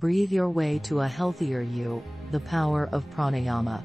Breathe your way to a healthier you, the power of pranayama.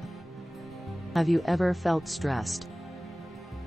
Have you ever felt stressed,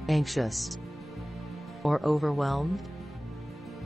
anxious, or overwhelmed?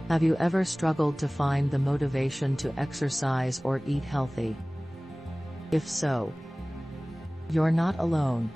Have you ever struggled to find the motivation to exercise or eat healthy? If so, you're not alone.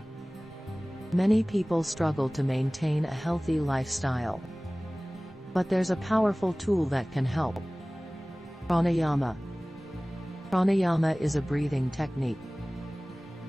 Many people struggle to maintain a healthy lifestyle. But there's a powerful tool that can help. Pranayama. Pranayama is a breathing technique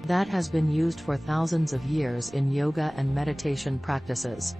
that has been used for thousands of years in yoga and meditation practices.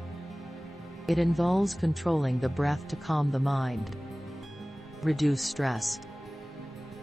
It involves controlling the breath to calm the mind, reduce stress,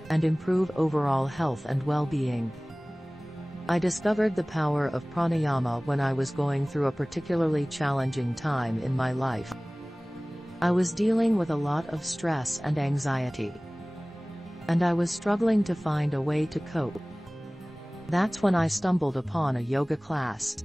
and improve overall health and well-being. I discovered the power of pranayama when I was going through a particularly challenging time in my life. I was dealing with a lot of stress and anxiety. And I was struggling to find a way to cope. That's when I stumbled upon a yoga class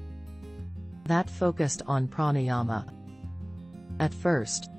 that focused on pranayama. At first,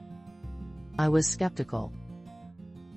I was skeptical.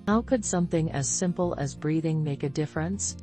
How could something as simple as breathing make a difference?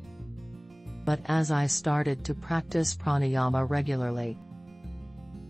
but as I started to practice pranayama regularly,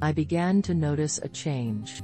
I began to notice a change.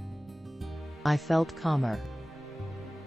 I felt calmer,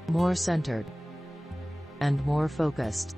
more centered, and more focused.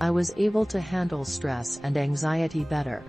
I was able to handle stress and anxiety better.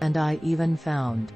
And I even found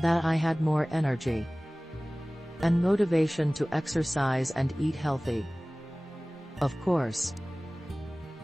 that I had more energy and motivation to exercise and eat healthy. Of course,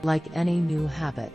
like any new habit.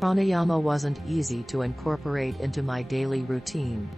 Pranayama wasn't easy to incorporate into my daily routine.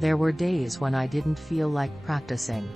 There were days when I didn't feel like practicing.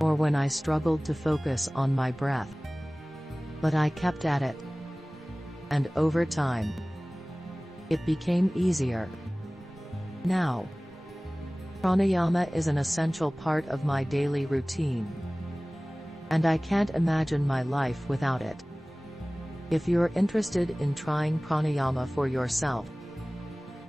Or when I struggled to focus on my breath. But I kept at it. And over time, it became easier. Now, pranayama is an essential part of my daily routine and I can't imagine my life without it. If you're interested in trying pranayama for yourself,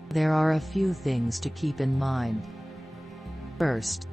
there are a few things to keep in mind. First,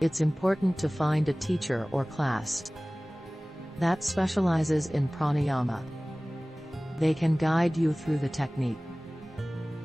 it's important to find a teacher or class that specializes in pranayama. They can guide you through the technique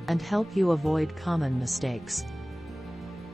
and help you avoid common mistakes.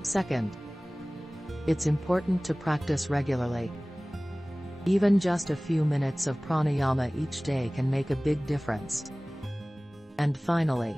Second, it's important to practice regularly. Even just a few minutes of pranayama each day can make a big difference. And finally,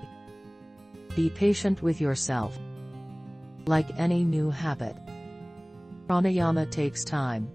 be patient with yourself. Like any new habit, pranayama takes time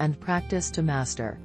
and practice to master.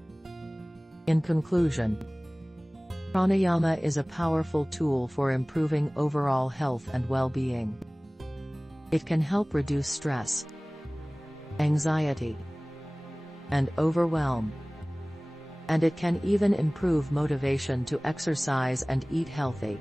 In conclusion, pranayama is a powerful tool for improving overall health and well-being. It can help reduce stress, anxiety, and overwhelm. And it can even improve motivation to exercise and eat healthy.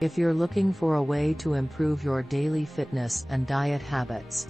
If you're looking for a way to improve your daily fitness and diet habits,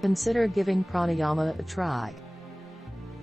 consider giving pranayama a try.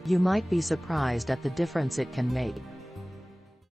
You might be surprised at the difference it can make.